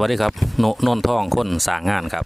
วัสดีครับโนโนนท่องคนสร้างงานครับ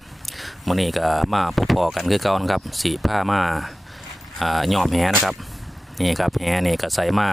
มื้อนี้ก็มาพบพอกันคือเก่านะครับสีผ้ามาอ่าย้อมแหนะครับนี่ครับแหนี่ก็ใส่มา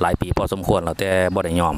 หลายปีพอสมควรแล้วแต่บ่ได้ย้อม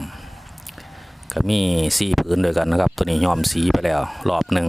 ก็มีสีผืนด้วยกันนะครับ ตัวนี้ย้อมสีไปแล้วรอบหนึ่ง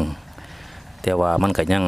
แต่ว่ามันก็ยัง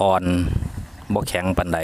อ่อนบ่แข็งปานใด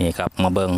นี่ครับมาเบิง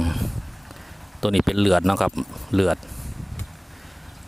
ตัวนี้เป็นเลือดนะครับเลือด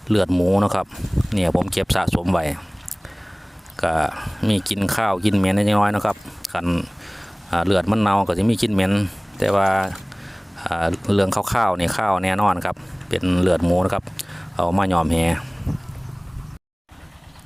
เลือดหมูนะครับเนี่ยผมเก็บสะสมไว้ก็มีกินข้าวกินเหม็นน้อยๆนะครับคันเลือดมันเน่าก็จะมีกินเหม็นแต่ว่าเรื่องข้าวๆเนี่ยข้าวแน่นอนครับ เป็นเลือดหมูนะครับ เอามาหยอมแห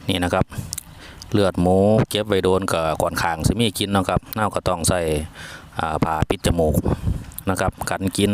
นี่นะครับ เลือดหมูเก็บไว้โดนกับก่อนขางสิมีกินนะครับเน่าก็ต้องใส่อ่าผ้าปิดจมูกนะครับ กันกิน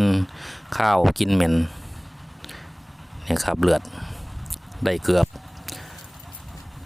ข้าวกินเหม็นเนี่ยครับเลือด ได้เกือบ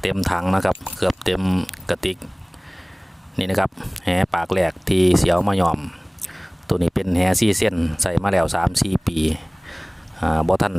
เต็มถังนะครับ เกือบเต็มกระติก นี่นะครับแหปากแหลกที่เสียวมายอม ตัวนี้เป็นแหซี่เส้นใส่มาแล้วสามสี่ปีอ่าบ่ท่าน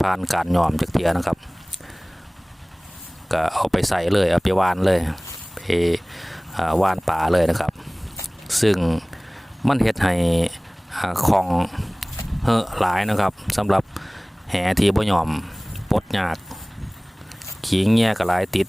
ผ่านการหย่อมจากเทียนะครับก็เอาไปใส่เลยเอาไปวานเลยไปอ่าวานป่าเลยนะครับ ซึ่งมันเฮ็ดให้ของเฮอหลายนะครับสำหรับแหที่บ่ยอมปดยาก ขิงเงี้ยก็หลายติด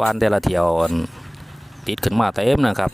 ว่านแต่ละเที่ยวติดขึ้นมาเต็มนะครับ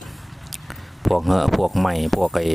พวกเหอะพวกใหม่พวกไอ้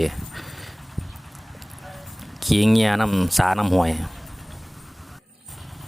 ขิงเงี้ยน้ำสาน้ำห่วย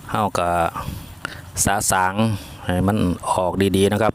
เฮาก็สาสางให้มันออกดีๆนะครับ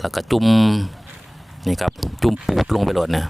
แล้วก็จุ่มนี่ครับจุ่มปูดลงไปโหลดเนี่ย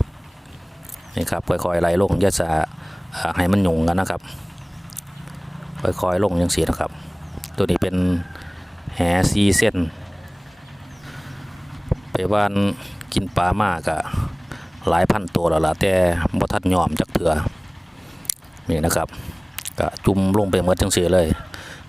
นี่ครับค่อยๆไหลลงยาสาอ่าให้มันหยุ่งกันนะครับค่อยๆลงยังสีนะครับ ตัวนี้เป็นแหซีเส้น ไปบ้านกินปลามากอะหลายพันตัวแล้วล่ะแต่บ่ทันยอมจักเถื่อนี่นะครับก็จุ่มลงไปหมดจังสีเลย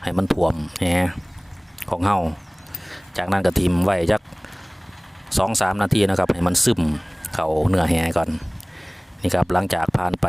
ให้มันท่วมแหของเฮาจากนั้นก็ทิมไว้จักสองสามนาทีนะครับ ให้มันซึมเข้าเนื้อแหก่อนนี่ครับหลังจากผ่านไป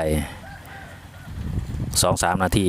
สองสามนาที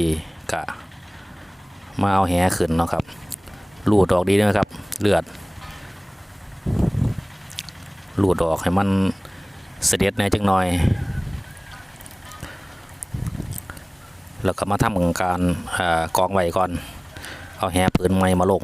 ก็ มาเอาแหขึ้นเนาะครับลูดออกดีนะครับ เลือดลูดออกให้มันเสด็จในจังหน่อย แล้วก็มาทำการอากองไว้ก่อน เอาแหปืนไม้มาลง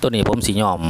ตัวนี้ผมสีย่อม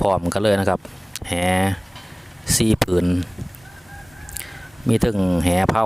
พร้อมกันเลยนะครับ แหซีปืน มีถึงแหเผา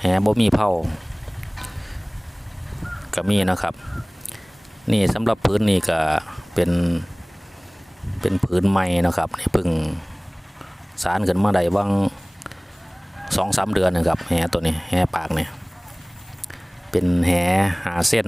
แหบ่มีเผา ก็มีนะครับ นี่สำหรับพื้นนี่ก็เป็นเป็นพื้นใหม่นะครับนี่พิ่งสารขึ้นมาได้บ้างสองสามเดือนนะครับแหตัวนี้แหปากเนี่ยเป็นแหหาเส้น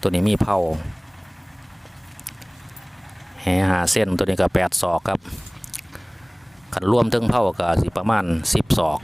ตัวนี้มีเผาแหหาเส้นตัวนี้ก็แปดศอกครับขันร่วมถึงเผาก็สิประมาณสิบศอก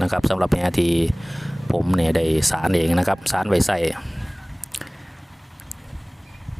นะครับสำหรับแหที่ ผมเนี่ยได้สารเองนะครับสารไว้ใส่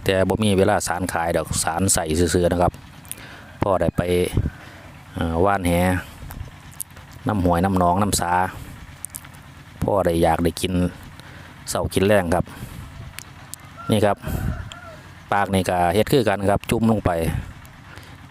แต่บ่มีเวลาสารขายดอกสารใส่ซื่อๆนะครับพ่อได้ไปว่านแหน้ำหวยน้ำหนองน้ำสาพ่อได้อยากได้กินเสากินแรงครับ นี่ครับ ปากในก็เฮ็ดคือกันครับ จุ่มลงไป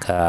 ก็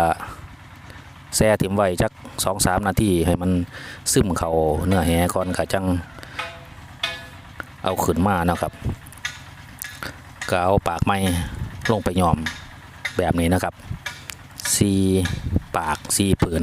แช่ถิ่มไว้จักสองสามนาทีให้มันซึมเข้าเนื้อแหก่อนค่ะจัง เอาขึ้นมานะครับก็เอาปากไม้ลงไปยอมแบบนี้นะครับซีปากซีปืน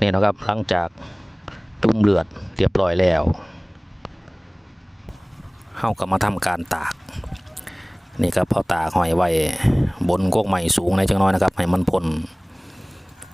นี่นะครับหลังจากจุ่มเลือดเรียบร้อยแล้วเฮาก็มาทำการตาก นี่ครับพอตากหอยไว้บนกกใหม่สูงในอยจังน้อยนะครับให้มันพ้น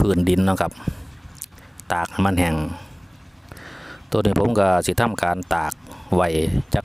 พื้นดินนะครับ ตากมันแห้งตัวนี้ผมก็สิทำการตากไว้จัก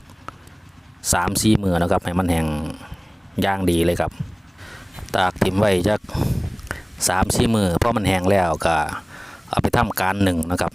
สามสี่มือนะครับให้มันแห้งย่างดีเลยครับ ตากทิมไว้จักสามสี่มือเพราะมันแห้งแล้วก็ เอาไปทำการหนึ่งนะครับ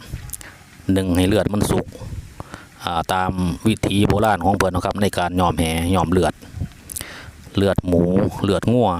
หนึ่งให้เลือดมันสุกาตามวิธีโบราณของเพิ่นนะครับ ในการยอมแหยอมเลือด เลือดหมูเลือดงัว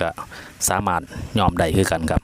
ก็สามารถยอมได้คือกันครับ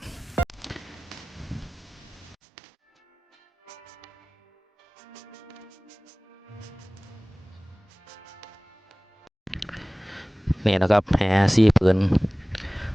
นี่นะครับแหซี่พื้น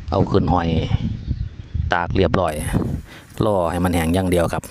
เอาขึ้นหอยตากเรียบร้อย ล่อให้มันแห้งอย่างเดียวครับ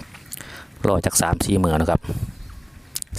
ล่อจากสามสีมือนะครับ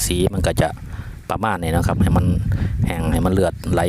สีมันก็จะประมาณนี้นะครับ ให้มันแห้งให้มันเลือดไหล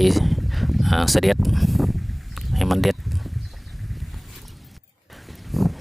เสด็จ ให้มันเด็ด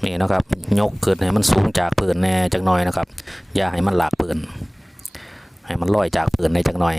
นี่นะครับ ยกขึ้นให้มันสูงจากพื้นแน่จักหน่อยนะครับ อย่าให้มันหลากพื้นให้มันลอยจากพื้นในจักหน่อย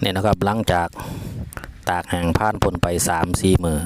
เนี่ยนะครับหลังจากตากแห้งผ่านพ้นไปสามสี่มือ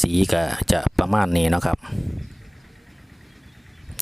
สีก็จะประมาณนี้นะครับ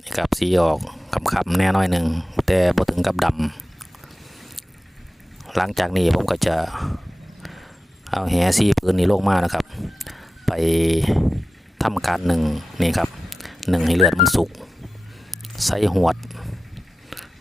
นี่ครับสีออกคำๆแน่น้อยหนึ่งแต่พอถึงกับดำหลังจากนี้ผมก็จะเอาแหซีปืนนี้ลงมานะครับ ไปทำการหนึ่งนี่ครับหนึ่งให้เลือดมันสุกใส่หวด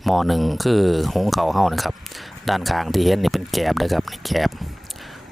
หม้อหนึ่งคือหงเขาเฮานะครับ ด้านข้างที่เห็นนี่เป็นแกบนะครับนี่แกบ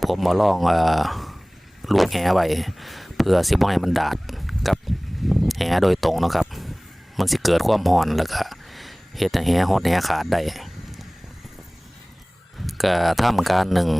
ผมมาลองอลูกแหไว้เพื่อสิบ่ให้มันดาดกับแหโดยตรงนะครับ มันสิเกิดความห่อนแล้วก็เฮ็ดให้แหฮอดแหขาดได้ก็ทำการหนึ่ง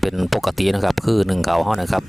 เป็นปกตินะครับ คือหนึ่งเขาเฮานะครับ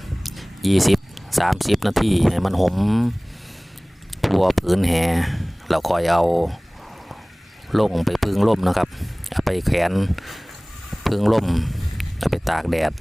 ยี่สิบสามสิบนาทีให้มันหอมทั่วพื้นแหเราคอยเอา ลงไปพึ่งล่มนะครับเอาไปแขวนพึ่งล่มเอาไปตากแดด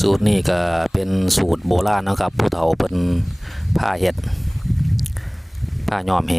สูตรนี้ก็เป็นสูตรโบราณนะครับ ผู้เฒ่าเป็นผ้าเห็ด ผ้าย้อมแห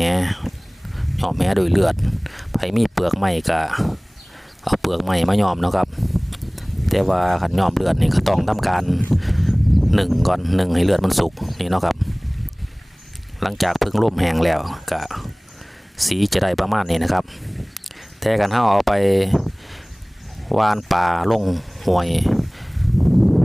ย้อมแหโดยเลือดไผมีเปลือกไม้ก็เอาเปลือกไม้มาย้อมนะครับ แต่ว่าขันย้อมเลือดนี่ก็ต้องทำการหนึ่งก่อนหนึ่งให้เลือดมันสุกนี่เนาะครับ หลังจากพึ่งร่มแห้งแล้วก็สีจะได้ประมาณนี้นะครับ แท้กันเฮาเอาไปวานป่าลงห่วย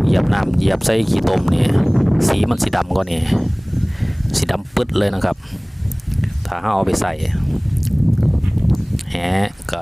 เหยียบน้ำเหยียบใส่ขี้ตมนี่สีมันสีดำก็นี่สีดำปึ๊ดเลยนะครับ ถ้าเฮาเอาไปใส่แหก็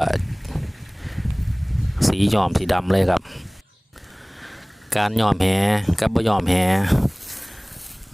สีย้อมสีดำเลยครับ การย้อมแหกับบ่ย้อมแห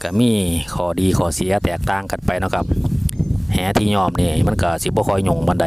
ก็มีข้อดีข้อเสียแตกต่างกันไปนะครับแหที่ยอมนี่มันก็สิบ่คอยหยงบันได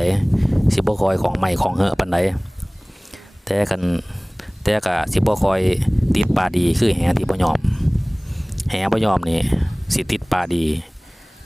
สิบ่คอยของใหม่ของเหอะปันไดแต่กันแต่ก็สิบ่คอยติดปลาดีคือแหที่บ่ยอมแหบ่ยอมนี่สิติดปลาดี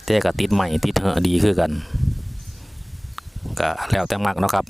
แต่ก็ติดใหม่ติดเหอะดีคือกันก็แล้วแต่มักนะครับ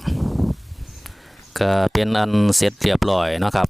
ก็เป็นอันเสร็จเรียบร้อยนะครับ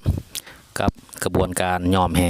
กับกระบวนการยอมแห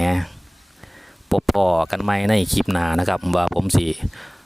พบพอกันไหมในคลิปหน้านะครับ ว่าผมสิ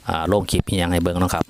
อ่าลงคลิปอหยังให้เบิ่งนะครับ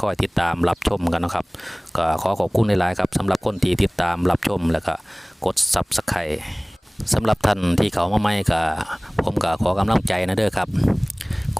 คอยติดตามรับชมกันนะครับก็ขอขอบคุณหลายๆครับสำหรับคนที่ติดตามรับชมแล้วก็กด Subscribe สำหรับท่านที่เขามาใหม่ก็ผมก็ขอกำลังใจนะเด้อครับ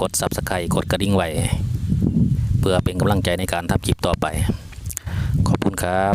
กด Subscribe กดกระดิ่งไว้เพื่อเป็นกำลังใจในการทำคลิปต่อไป ขอบคุณครับ